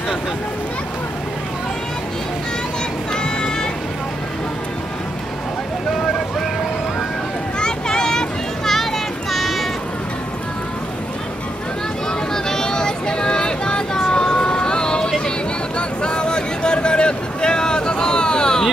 ミ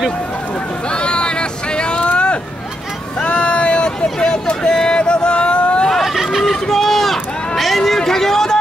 ルクさあいらっしゃいよさあ寄ってて寄っててどうぞ12日も練乳かけ放題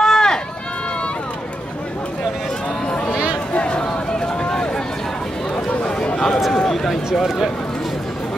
あっちも牛タン一応あるけど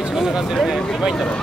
一番かんでるねうまいんだろう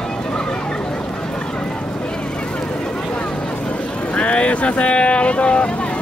はいいらっしゃいませありがとう。